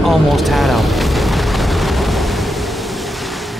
almost had him.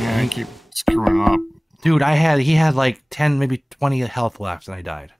Yeah, I keep screwing up. Dude, I had he had like 10, maybe 20 health left, and I died.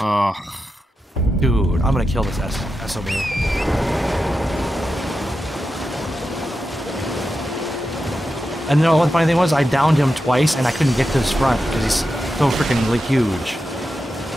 Ugh. Dude, I'm gonna kill this S SOB. And you know what the funny thing was? I downed him twice, and I couldn't get to his front because he's so freaking like huge.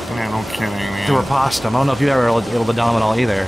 Yeah, no kidding, man. To riposte him. I don't know if you ever able to down him at all either.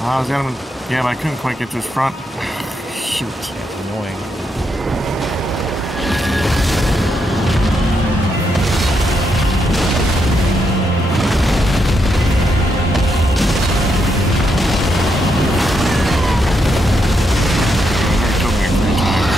I was gonna, yeah, but I couldn't quite get to his front. Shoot. It's annoying. That killed me three times.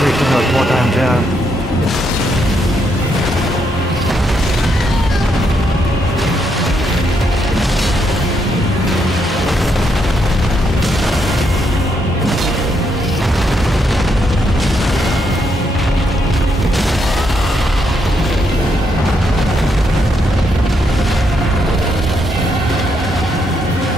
Three, took me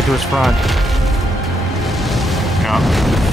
get to his front. Yeah.